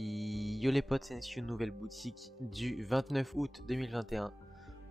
Yo les potes, c'est une nouvelle boutique du 29 août 2021.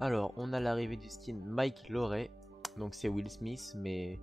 Alors, on a l'arrivée du skin Mike Loret, donc c'est Will Smith, mais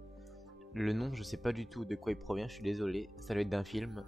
le nom, je sais pas du tout de quoi il provient, je suis désolé. Ça doit être d'un film,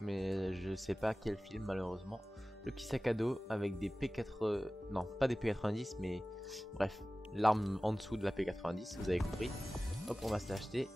mais je sais pas quel film malheureusement. Le petit sac à dos avec des P4... Non, pas des P90, mais bref, l'arme en dessous de la P90, vous avez compris. Hop, on va se l'acheter.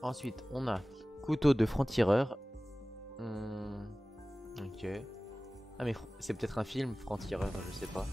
Ensuite, on a couteau de franc-tireur Ah mais c'est peut-être un film, franc-tireur, je sais pas.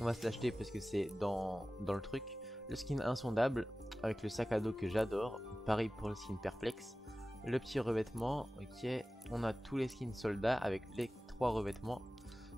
On va se l'acheter parce que c'est dans, dans le truc. Le skin insondable avec le sac à dos que j'adore. Pareil pour le skin perplexe. Le petit revêtement, ok. On a tous les skins soldats avec les trois revêtements.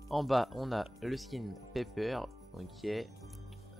En bas, on a le skin Pepper, ok.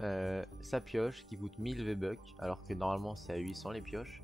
Euh, sa pioche qui coûte 1000 V-Bucks alors que normalement c'est à 800 les pioches.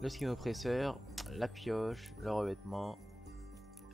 Le skin oppresseur, la pioche, le revêtement,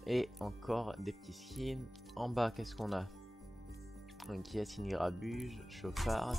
et encore des petits skins. En bas, qu'est-ce qu'on a? Donc, il y a signé Rabuge, Chauffard,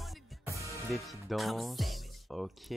des petites danses. Ok.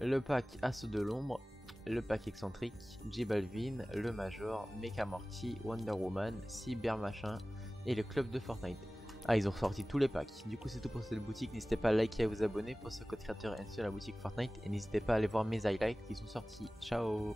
Le pack Assaut de l'ombre, le pack excentrique, J Balvin, le Major, Mecha Morty, Wonder Woman, Cyber Machin et le club de Fortnite. Ah, ils ont ressorti tous les packs. Du coup, c'est tout pour cette boutique. N'hésitez pas à liker et à vous abonner pour ce code créateur ainsi sur la boutique Fortnite. Et n'hésitez pas à aller voir mes highlights qui sont sortis. Ciao